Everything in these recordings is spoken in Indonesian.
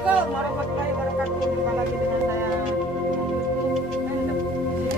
Assalamualaikum warahmatullahi wabarakatuh. Jumpa lagi dengan saya. Mendem.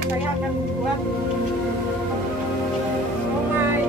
Saya akan membuat somai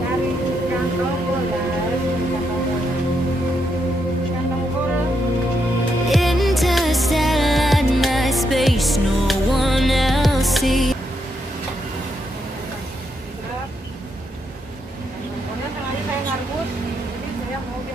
dari ikan tombol guys.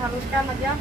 Haluskan aja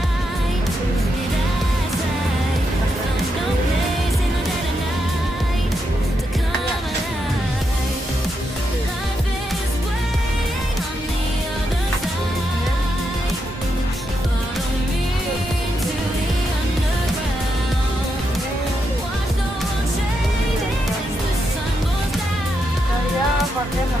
Akhirnya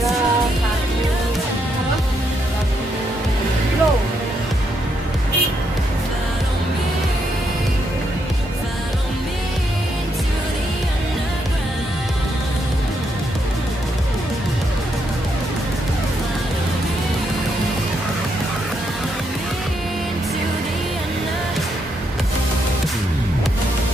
masuk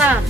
Jakarta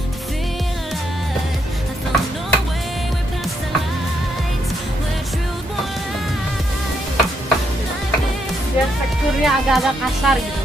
biar teksturnya agak-agak kasar gitu.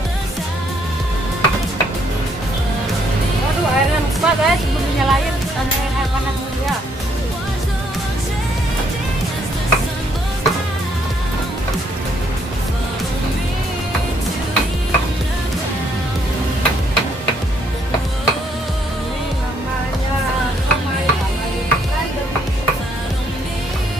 Aduh airnya lupa guys sebelum nyalain sampai air eh, panas.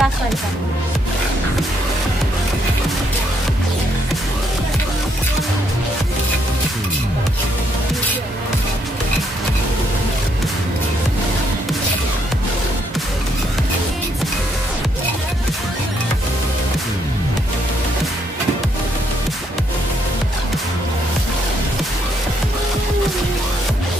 รักคนจัง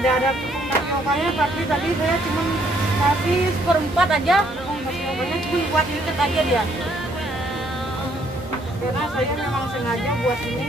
tidak ada pokoknya tapi tadi saya cuma tapi seperempat aja. Pokoknya cuma buat ikat aja dia. Karena saya memang sengaja buat ini.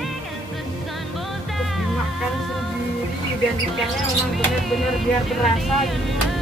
Terus dimakan sendiri dan ikannya memang benar-benar biar terasa gitu.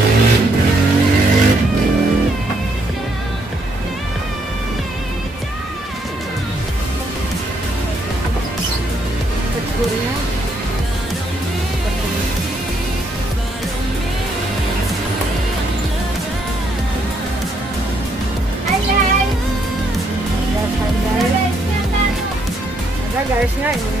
Guysnya ini.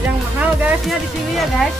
Yang mahal guysnya di sini ya guys.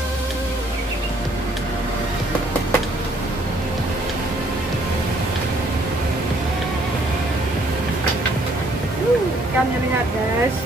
Uh, ikannya lihat guys.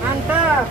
Mantap.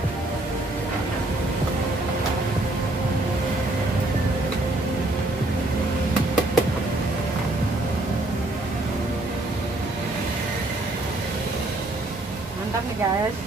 Mantap nih guys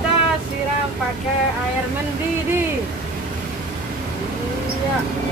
kita siram pakai air mendidih. Iya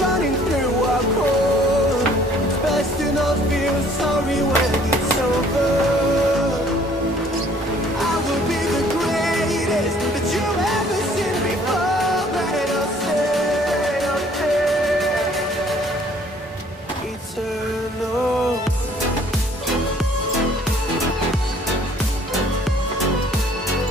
running through our core. It's best to not feel sorry when it's over.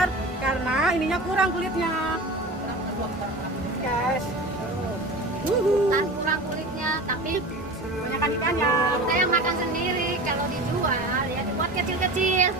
Besar karena ininya kurang kulitnya guys Bukan kurang kulitnya, tapi banyak ikannya saya makan sendiri. Kalau dijual ya dibuat kecil-kecil.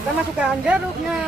Kita masukkan jeruknya.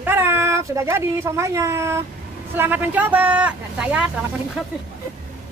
Taraf sudah jadi somanya. Selamat mencoba dan saya selamat menikmati.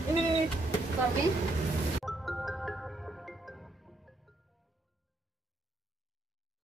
ini nih.